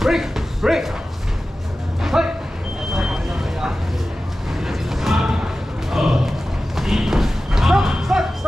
break break. 嘿三二一三三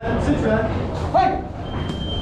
三直拳嘿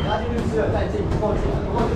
拉他这个再进不够紧不够紧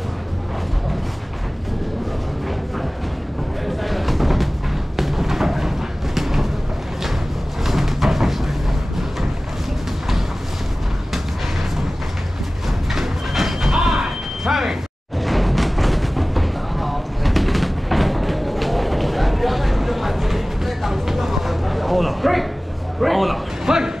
파.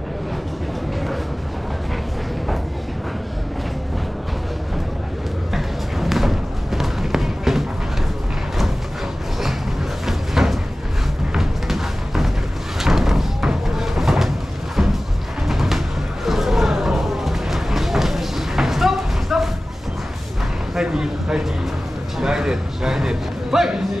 気合で気合でファイ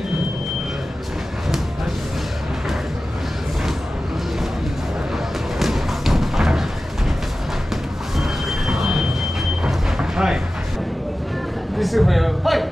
はい。ですよね。はい。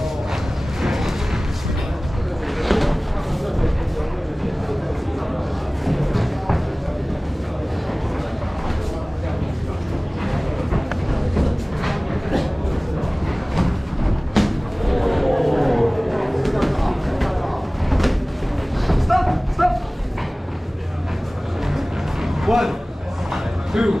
Two,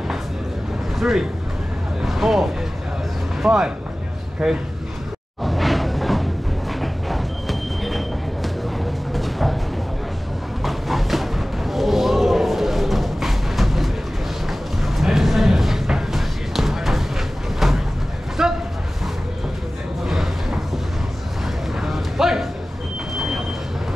three, four, five. Okay.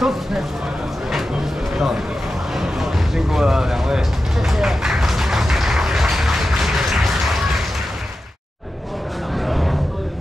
Stop. 到，辛苦了两位。谢谢。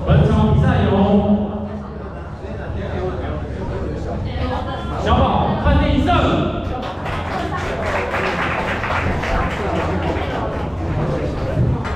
本场比赛由小宝判定胜。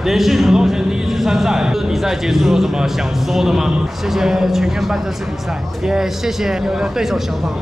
连续主动权第一参赛，这次比赛结束有什么想说的吗？谢谢全院办这次比赛，也谢谢我的对手小宝，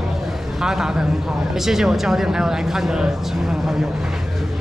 他打得很好，也谢谢我教练还有来看的亲朋好友，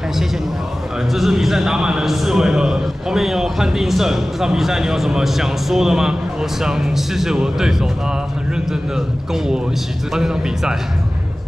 哎，谢谢你们。呃，这次比赛打满了四回合，后面有判定胜。这场比赛你有什么想说的吗？我想谢谢我的对手，他很认真的跟我一起玩这场比赛，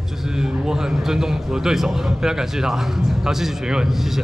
就是我很尊重我的对手，非常感谢他，还有谢谢全院，谢谢。